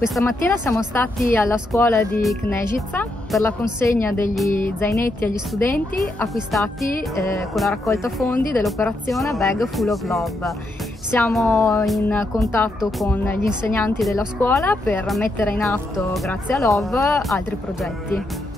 Questa mattina siamo stati alla scuola di Knežica per la consegna degli zainetti agli studenti acquistati eh, con la raccolta fondi dell'operazione Bag Full of Love. Siamo in contatto con gli insegnanti della scuola per mettere in atto, grazie a Love, altri progetti.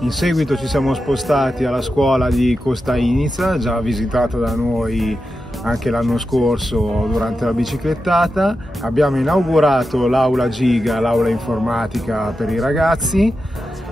In seguito ci siamo spostati alla scuola di Costa Iniza, già visitata da noi anche l'anno scorso durante la biciclettata. Abbiamo inaugurato l'aula Giga, l'aula informatica per i ragazzi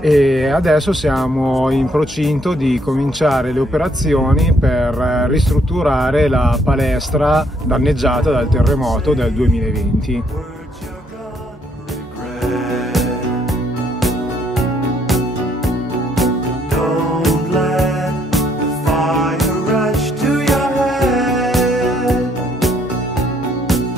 e adesso siamo in procinto di cominciare le operazioni per ristrutturare la palestra danneggiata dal terremoto del 2020.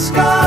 sky.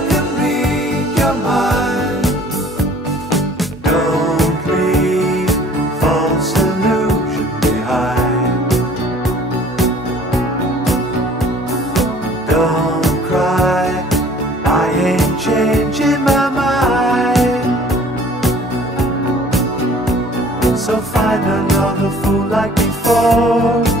So find another fool like before.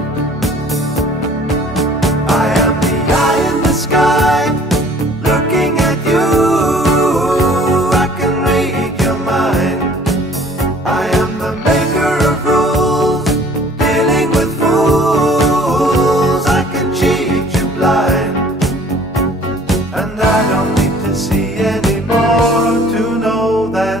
that